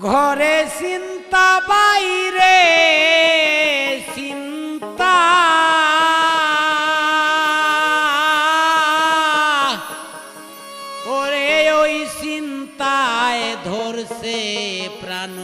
ঘরে চিন্তা বাইরে, চিন্তা। ওরে ওই চিন্তায় ধরছে প্রাণ।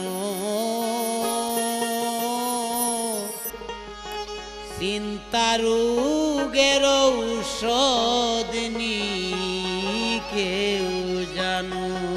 চিন্তা রোগের ঔষধ নি কেউ জানো।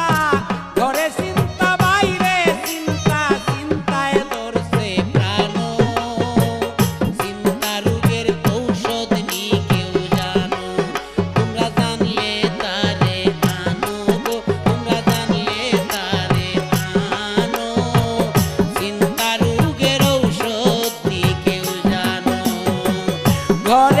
ঘরে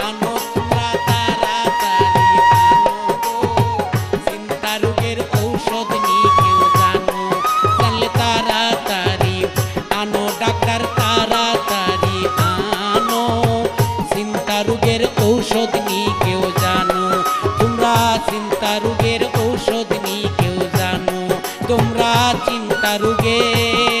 চিন্তা